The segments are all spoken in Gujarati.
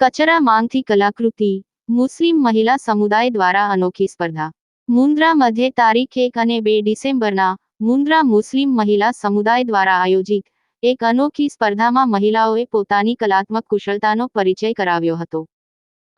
કચરા માંગથી કલાકૃતિ, મુસ્લિમ મહિલા સમુદાય દ્વારા અનોખી સ્પર્ધા. મુન્દ્રા મધ્ય તારીખ એક અને બે ડિસેમ્બરના મુન્દ્રા મુસ્લિમ મહિલા સમુદાય દ્વારા આયોજિત એક અનોખી સ્પર્ધામાં મહિલાઓએ પોતાની કલાત્મક કુશળતાનો પરિચય કરાવ્યો હતો.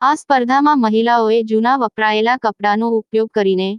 આ સ્પર્ધામાં મહિલાઓએ જૂના વપરાયેલા કપડાનો ઉપયોગ કરીને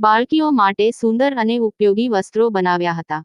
બાળકીઓ માટે સુંદર અને ઉપયોગી વસ્ત્રો બનાવ્યા હતા.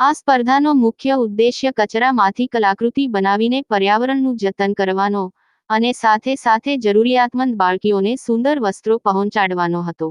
આ સ્પર્ધાનો મુખ્ય ઉદ્દેશ્ય કચરામાંથી કલાકૃતિ બનાવીને પર્યાવરણનું જતન કરવાનો અને સાથે સાથે જરૂરિયાતમંદ બાળકીઓને સુંદર વસ્ત્રો પહોંચાડવાનો હતો.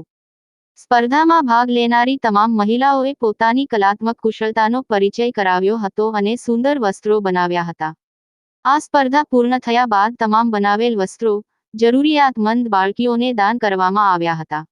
સ્પર્ધામાં ભાગ લેનારી તમામ મહિલાઓએ પોતાની કલાત્મક કુશળતાનો પરિચય કરાવ્યો હતો અને સુંદર વસ્ત્રો બનાવ્યા હતા. આ સ્પર્ધા પૂર્ણ થયા બાદ તમામ બનાવેલ વસ્ત્રો જરૂરિયાતમંદ બાળકીઓને દાન કરવામાં આવ્યા હતા.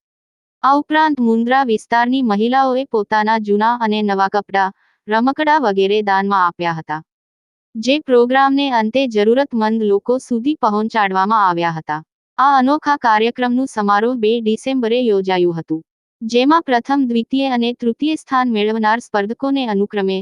આ ઉપરાંત મુન્દ્રા વિસ્તારની મહિલાઓએ પોતાના જૂના અને નવા કપડાં, રમકડા વગેરે દાનમાં આપ્યા હતા, જે પ્રોગ્રામને અંતે જરૂરતમંદ લોકો સુધી પહોંચાડવામાં આવ્યા હતા. આ અનોખા કાર્યક્રમનું સમારોહ બે ડિસેમ્બરે યોજાયું હતું, જેમાં પ્રથમ, દ્વિતીય અને તૃતીય સ્થાન મેળવનાર સ્પર્ધકોને અનુક્રમે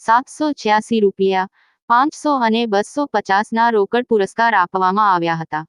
સાતસો છ્યાસી રૂપિયા, પાંચસો અને બસો પચાસના રોકડ પુરસ્કાર આપવામાં આવ્યા હતા.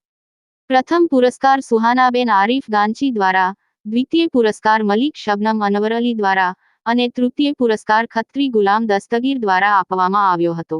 પ્રથમ પુરસ્કાર સુહાનાબેન આરીફ ગાંચી દ્વારા દ્વિતીય પુરસ્કાર મલિક શબનમ અનવર અલી દ્વારા અને તૃતીય પુરસ્કાર ખત્રી ગુલામ દસ્તગીર દ્વારા આપવામાં આવ્યો હતો.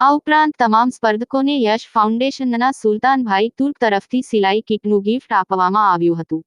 આ ઉપરાંત તમામ સ્પર્ધકોને યશ ફાઉન્ડેશનના સુલતાનભાઈ તુર્ક તરફથી સિલાઈ કીટનું ગિફ્ટ આપવામાં આવ્યું હતું.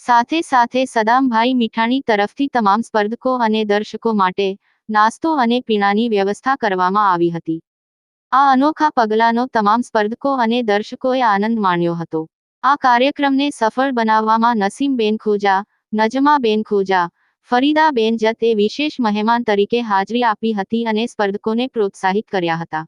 સાથે સાથે સદામભાઈ મીઠાણી તરફથી તમામ સ્પર્ધકો અને દર્શકો માટે નાસ્તો અને પીણાની વ્યવસ્થા કરવામાં આવી હતી. આ અનોખા પગલાંનો તમામ સ્પર્ધકો અને દર્શકોએ આનંદ માણ્યો હતો. આ કાર્યક્રમને સફળ બનાવવામાં નસીમબેન ખોજા, નજમાબેન ખોજા, ફરીદાબેન જતે વિશેષ મહેમાન તરીકે હાજરી આપી હતી અને સ્પર્ધકોને પ્રોત્સાહિત કર્યા હતા.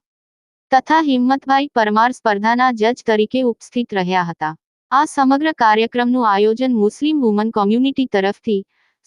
તથા હિંમતભાઈ પરમાર સ્પર્ધાના જજ તરીકે ઉપસ્થિત રહ્યા હતા. આ સમગ્ર કાર્યક્રમનું આયોજન મુસ્લિમ વુમન કોમ્યુનિટી તરફથી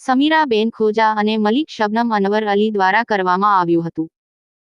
સમીરાબેન ખોજા અને મલિક શબનમ અનવર અલી દ્વારા કરવામાં આવ્યું હતું.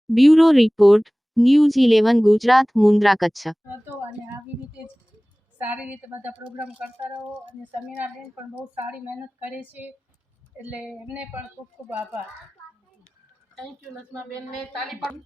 Bureau report, news eleven Gujarat, Mundra Kutch. સારી રીતે બધા પ્રોગ્રામ કરતા રહો અને સમીરાબેન પણ બહુ સારી મહેનત કરે છે એટલે એમને પણ ખૂબ ખૂબ આભાર. થેન્ક યુ નસમાબેનને તાલી પણ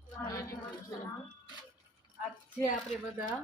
આજે આપણે બધા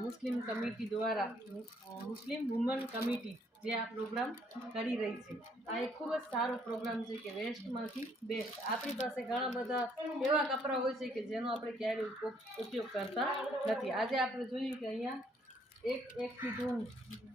મુસ્લિમ કમિટી દ્વારા મુસ્લિમ વુમન કમિટી જે આ પ્રોગ્રામ કરી રહી છે. આ એક ખૂબ જ સારો પ્રોગ્રામ છે કે વેસ્ટમાંથી બેસ્ટ આપણી પાસે ઘણા બધા એવા કપડાં હોય છે કે જેનો આપણે ક્યારેય ઉપયોગ કરતા નથી. આજે આપણે જોયું કે અહીંયા એક એકથી ધૂમ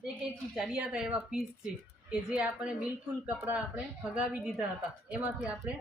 એક એકથી ચાલ્યા હતા એવા પીસ છે કે જે આપણે બિલકુલ કપડાં આપણે ફગાવી દીધા હતા. એમાંથી આપણે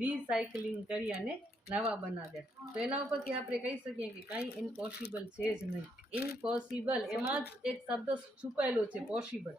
રિસાયકલિંગ કરી અને નવા બનાવ્યા. તો એના ઉપરથી આપણે કહી શકીએ કે કાંઈ ઇમ્પોસિબલ છે જ નહીં. ઇમ્પોસિબલ એમાં જ એક શબ્દ છુપાયેલો છે પોસિબલ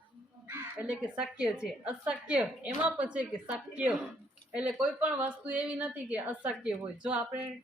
એટલે કે શક્ય છે, અશક્ય. એમાં પણ છે કે શક્ય. એટલે કોઈ પણ વસ્તુ એવી નથી કે અશક્ય હોય. જો આપણે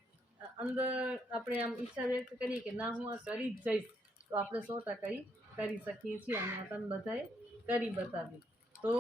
અંદર આપણે આમ ઈચ્છા વ્યક્ત કરીએ કે ના, હું આ કરી જ જઈશ. તો આપણે સો ટકા કરી શકીએ છીએ અને તમે બધાએ કરી બતાવી તો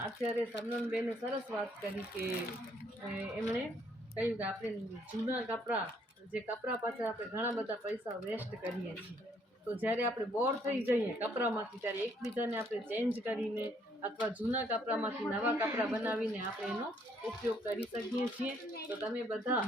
અત્યારે સમનબેને સરસ વાત કરી કે એમણે કહ્યું કે આપણે જૂના કપડાં, જે કપડાં પાછળ આપણે ઘણા બધા પૈસા વેસ્ટ કરીએ છીએ. તો જ્યારે આપણે બોર થઈ જઈએ કપડામાંથી, ત્યારે એકબીજાને આપણે ચેન્જ કરીને અથવા જૂના કપડામાંથી નવા કપડાં બનાવીને આપણે એનો ઉપયોગ કરી શકીએ છીએ. તો તમે બધા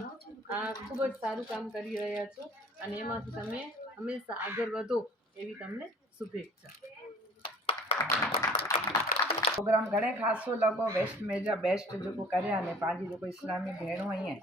આ ખૂબ જ સારું કામ કરી રહ્યા છો અને એમાંથી તમે હંમેશા આગળ વધો એવી તમને શુભેચ્છા प्रोग्राम घणे ख़ासो लॻो वेस्ट में जा बेस्ट जेको करिया ने पंहिंजी जेको इस्लामी भेणूं आहियूं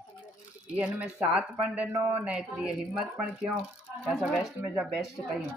इहे हिन में साथ पण ॾिनो ने एतिरी हिमत पण कयूं त असां वेस्ट में जा बेस्ट कयूं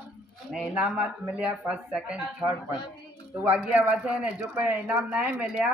ने इनामात मिलिया फस्ट सेकेंड थर्ड पण त उहा अॻियां वधे ने जेको इनाम न आहे मिलिया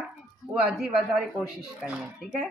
उहा अॼु वधारे कोशिशि करिणी ठीकु आहे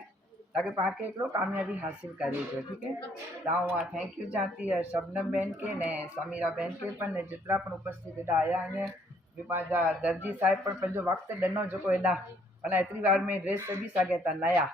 ताकी पाण खे हिकिड़ो कामयाबी हासिल करे ॾियो ठीकु आहे तव्हां उहा थैंक यू चवां थी शबनम बेन खे ने समीरा बेन खे पण ने जेतिरा पण उपस्थित हेॾा आया आहिनि बि पंहिंजा दर्जी साहिब पण पंहिंजो वक़्तु ॾिनो जेको हेॾा भला एतिरी बार में ड्रेस बि सघे था नया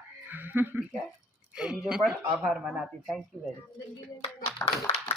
ठीकु आहे એની જો પણ આભાર મનાતી થેન્ક યુ વેરી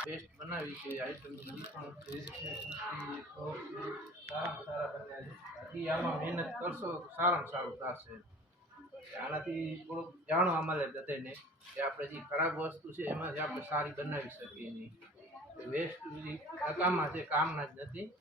બેસ્ટ બનાવી છે આઈટમ પણ સારામાં સારા બન્યા છે હજી આમાં મહેનત કરશો તો સારામાં સારું થશે આનાથી થોડુંક જાણવા મળે બધાને કે આપણે જે ખરાબ વસ્તુ છે એમાં જે આપણે સારી બનાવી શકીએ નહીં. વેસ્ટ નકામા છે, કામના જ નથી.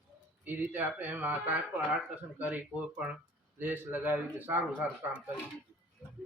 એ રીતે આપણે એમાં કાંઈ પણ આકર્ષણ કરી, કોઈ પણ લેસ લગાવી કે સારું સારું કામ કરી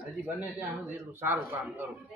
હજી બને ત્યાં હું એટલું સારું કામ કરું.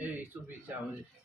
એવી શુભેચ્છા હોય છે.